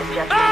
reported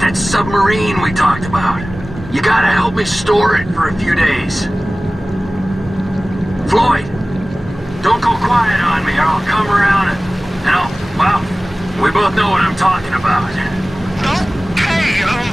That submarine we talked about. You gotta help me store it for a few days. Floyd, don't go quiet on me or I'll come around and, and I'll, well, we both know what I'm talking about. Okay, um,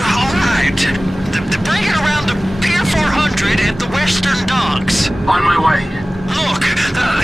alright. Th- th- Bring it around to Pier 400 at the Western Docks. On my way. Look, uh,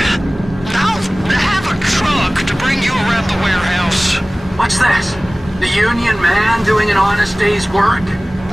I'll have a truck to bring you around the warehouse. What's this? The union man doing an honest day's work?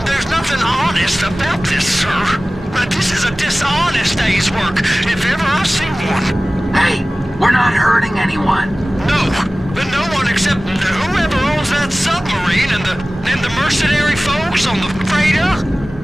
There's nothing honest about this, sir. But this is a dishonest day's work, if ever I've seen one. Hey, we're not hurting anyone. No, but no one except whoever owns that submarine and the and the mercenary folks on the freighter.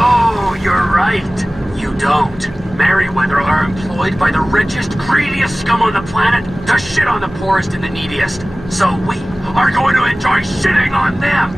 Oh, you're right. You don't. Merryweather are employed by the richest, greediest scum on the planet to shit on the poorest and the neediest. So we are going to enjoy shitting on them.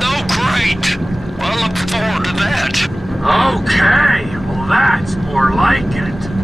Oh, great. I look forward to that. Okay, well that's more like it.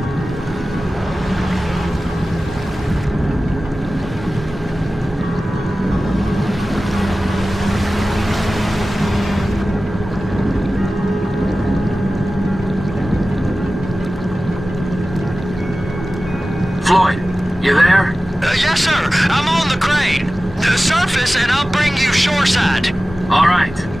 Floyd, you there? Uh, yes, sir. I'm on the crane. The surface, and I'll bring you shoreside. All right.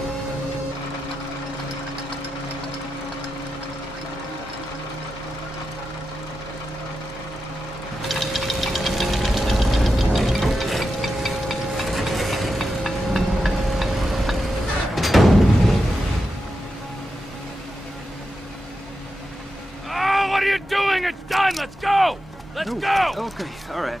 Let's go! Let's go! Okay, all right.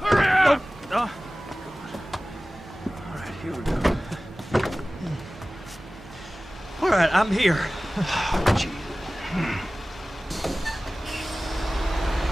Hurry up! Oh. All right, here we go. All right, I'm here.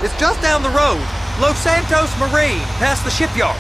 It's just down the road. Los Santos Marine, past the shipyards.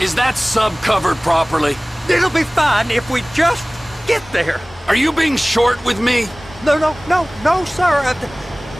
Is that sub covered properly? It'll be fine if we just get there. Are you being short with me? No, no, no, no, sir. I,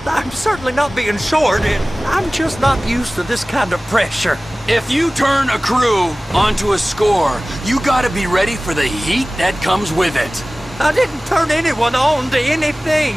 I'm certainly not being short. I'm just not used to this kind of pressure. If you turn a crew onto a score, you gotta be ready for the heat that comes with it. I didn't turn anyone on to anything.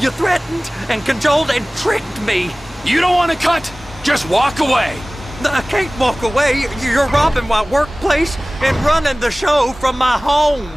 You threatened and cajoled and tricked me. You don't wanna cut? Just walk away. I can't walk away. You're robbing my workplace and running the show from my home.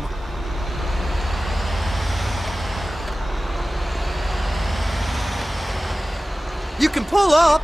You can pull up.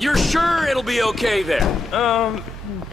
You're sure it'll be okay there? Um,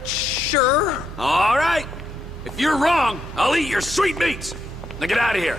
sure. All right. If you're wrong, I'll eat your sweet meats. Now get out of here.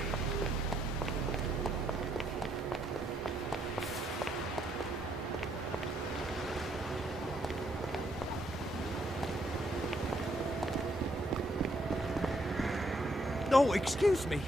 No, excuse me.